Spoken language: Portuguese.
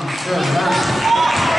Nossa,